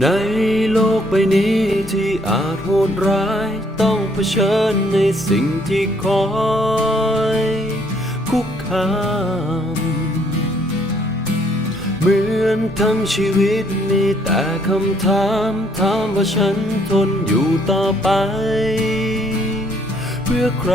ในโลกใบนี้ที่อาจโหดร้าย ต้องเผชิญในสิ่งที่คอย คุกคาม เหมือนทั้งชีวิตมีแต่คำถามถามว่าฉันทนอยู่ต่อไป เพื่อใคร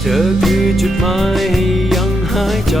เธอคือจุดหมายให้ยังหายใจ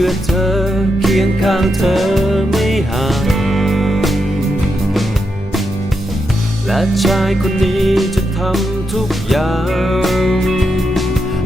พื่อเธอ เคียงข้างเธอไม่ห่าง และชายคนนี้จะทำทุกอย่าง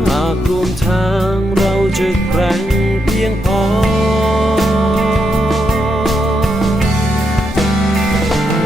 หากรวมทางเราจะแกร่งเพียงพอ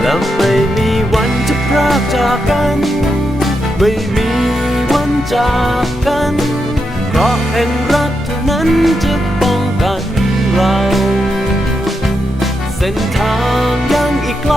และไม่มีวันจะพรากจากกัน ไม่มีวันจากกัน เพราะแห่งรักเท่านั้นจะ ส้นทางยังอีกไกล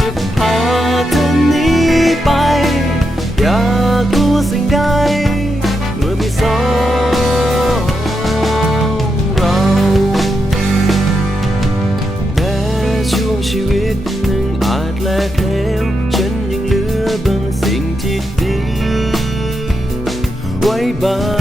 จะพาเธอหนีไป อยากลัวสิ่งใด เมื่อมีสองเราแม้ช่วงชีวิตหนึ่งอาจแลกเหลวฉันยังเหลือบางสิ่งที่ดี ไว้บ้าง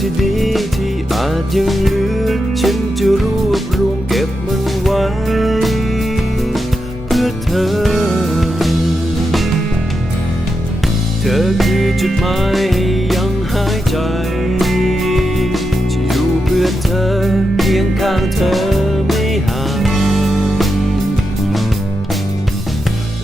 ที่ดีที่อาจยังเหลือ ฉันจะรวบรวมเก็บมันไว้ เพื่อเธอ เธอคือจุดหมายยังหายใจจะอยู่เพื่อเธอเคียงข้างเธอไม่ห่าง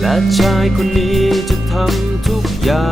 และชายคนนี้จะทำทุกอย่า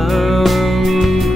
ง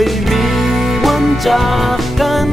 ไม่มีวันจากกัน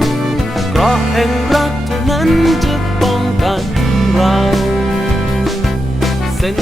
เพราะแห่งรักเท่านั้นจะป้องกันเรา เส้น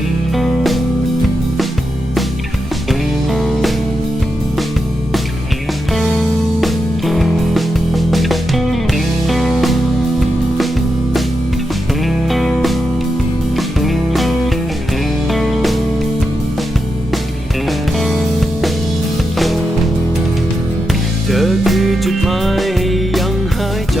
ธอคือจุดหมายให้ยังหายใจ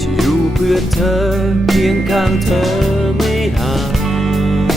จะอยู่เพื่อเธอเคียงข้างเธอไม่ห่าง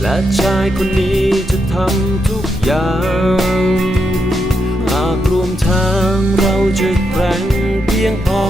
และชายคนนี้จะทำทุกอย่างหากรวมทางเราจะแกร่งเพียงพอ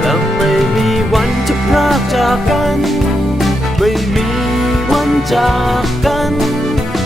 และไม่มีวันจะพรากจากกัน จากกัน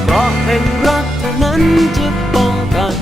เพราะแห่งรักเท่านั้นจะป้องกัน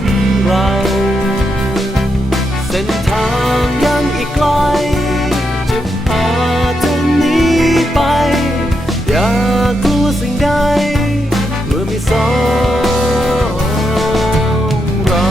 เรา เส้นทางยังอีกไกล จะพาเธอหนีไป อย่ากลัวสิ่งใดเมื่อมีสองเรา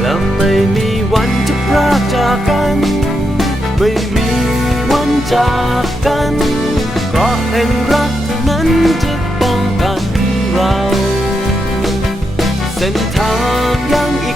และไม่มีวันจะพรากจากกัน ไม่มีวันจากกัน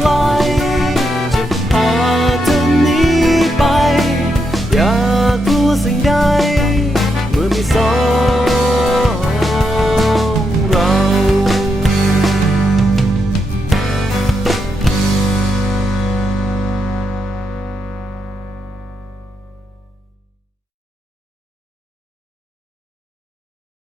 ยั